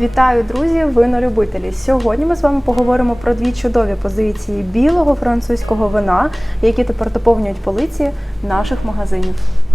Вітаю, друзі, винолюбителі! Сьогодні ми з вами поговоримо про дві чудові позиції білого французького вина, які тепер доповнюють полиці наших магазинів.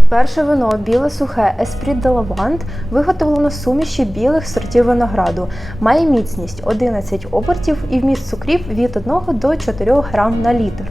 Перше вино біле сухе Esprit de Lavande виготовлено суміші білих сортів винограду. Має міцність 11 обертів і вміст цукрів від 1 до 4 грам на літр.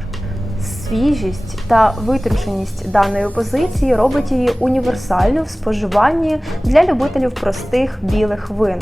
Свіжість та витонченість даної позиції робить її універсальною в споживанні для любителів простих білих вин.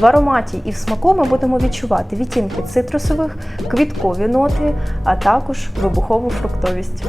В ароматі і в смаку ми будемо відчувати відтінки цитрусових, квіткові ноти, а також вибухову фруктовість.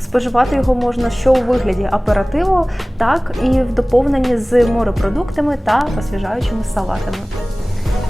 Споживати його можна що у вигляді аперативу, так і в доповненні з морепродуктами та освіжаючими салатами.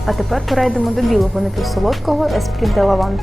А тепер перейдемо до білого напівсолодкого Esprit de Lavande.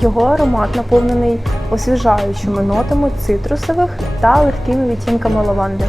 Його аромат наповнений освіжаючими нотами цитрусових та легкими відтінками лаванди.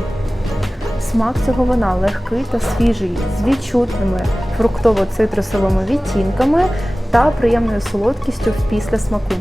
Смак цього вина легкий та свіжий, з відчутними фруктово-цитрусовими відтінками та приємною солодкістю в післясмаку.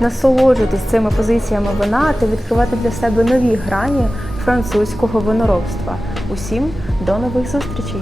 Насолоджуйтесь цими позиціями вина та відкривати для себе нові грані французького виноробства. Усім до нових зустрічей!